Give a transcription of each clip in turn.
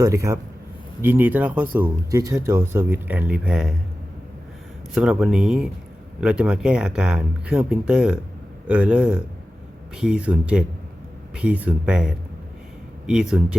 สวัสดีครับ ยินดีต้อนรับเข้าสู่ Teacher Joe Service and Repair สำหรับวันนี้เราจะมาแก้อาการเครื่องปรินเตอร์ Error P07 P08 E07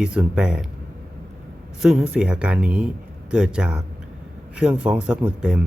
E08 ซึ่งทั้งสี่อาการนี้เกิดจากเครื่องฟ้องซับหมึกเต็ม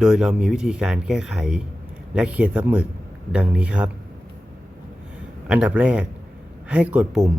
โดยเรามีวิธีการแก้ไข และเคลียร์ซับหมึกดังนี้ครับ อันดับแรกให้กดปุ่ม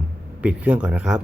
ปิดเครื่องก่อนนะครับ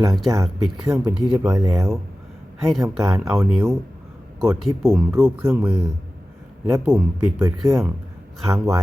หลังจากปิดเครื่องเป็นที่เรียบร้อยแล้ว ให้ทำการเอานิ้ว กดที่ปุ่มรูปเครื่องมือ และปุ่มปิดเปิดเครื่องค้างไว้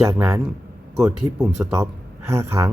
จากนั้นกดที่ปุ่ม stop 5ครั้ง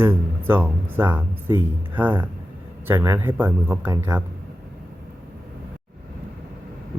1 2 3 4 5 จากนั้นให้ปล่อยมือพร้อมกันครับ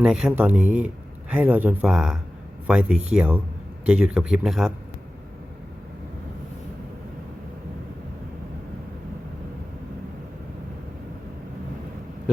ในขั้นตอนนี้ให้รอจนฝ่า ไฟสีเขียวจะหยุดกระพริบนะครับ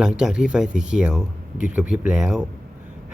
หลังจากที่ไฟสีเขียวหยุดกระพริบแล้ว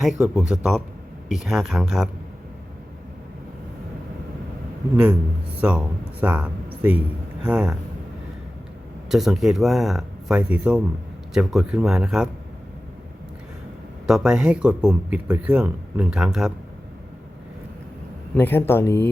ให้กดปุ่ม stop อีก 5 ครั้งครับ 1 2 3 4 5 จะสังเกตว่าไฟสีส้มจะปรากฏขึ้นมานะครับ ต่อไปให้กดปุ่มปิดเปิดเครื่อง 1 ครั้งครับ ในขั้นตอนนี้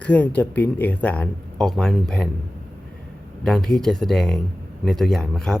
เครื่องจะปริ้นเอกสารออกมา 1 แผ่น ดังที่จะแสดงในตัวอย่างนะครับ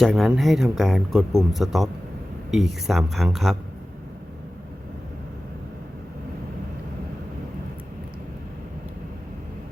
จากนั้นให้ทำการกดปุ่ม stop อีก 3 ครั้งครับ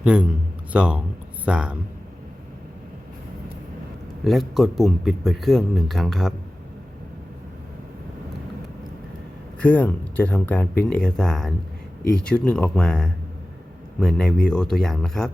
1 2 3 และกดปุ่มปิดเปิดเครื่อง 1 ครั้งครับ เครื่องจะทำการปริ้นเอกสารอีกชุดหนึ่งออกมา เหมือนในวิดีโอตัวอย่างนะครับ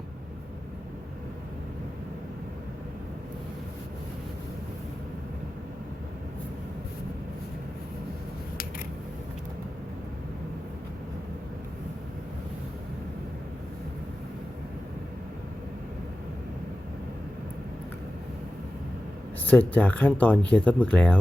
เส ร็จจากขั้นตอนเคลียร์ซับหมึกแล้ว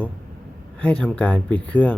ให้ทำการปิดเครื่อง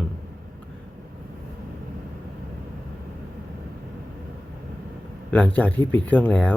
หลังจากที่ปิดเครื่องแล้ว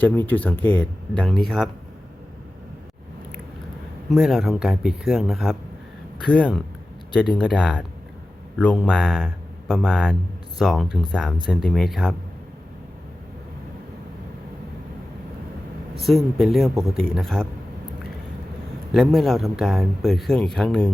จะมีจุดสังเกตดังนี้ครับ เมื่อเราทำการปิดเครื่องนะครับ เครื่องจะดึงกระดาษ ลงมาประมาณ 2-3เซนติเมตรครับ ซึ่งเป็นเรื่องปกตินะครับ และเมื่อเราทำการเปิดเครื่องอีกครั้งหนึ่ง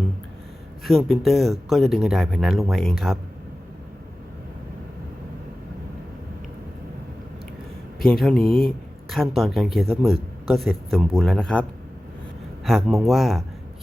เครื่องปรินเตอร์ก็จะดึงกระดาษแผ่นนั้นลงมาเองครับ เพียงเท่านี้ขั้นตอนการเขียนซับหมึกก็เสร็จสมบูรณ์แล้วนะครับ หากมองว่า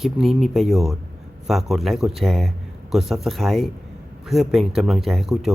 คลิปนี้มีประโยชน์ ฝากกดไลค์กดแชร์ กด Subscribe เพื่อเป็นกำลังใจให้ครูโจ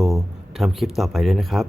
ทำคลิปต่อไปด้วยนะครับ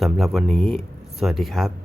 สำหรับวันนี้ สวัสดีครับ